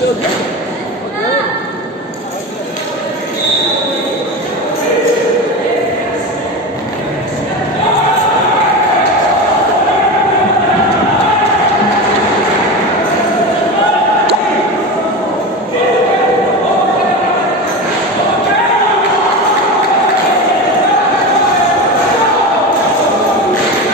Seu Deus.